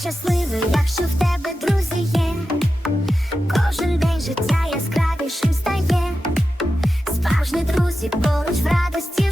щасливий, якщо в тебе друзі є, кожен день життя яскравішим стає, Справжні друзі поруч в радості.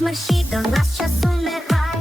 Тож до нас часу нехай,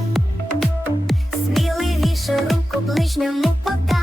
сміливіше руку ближньому подай.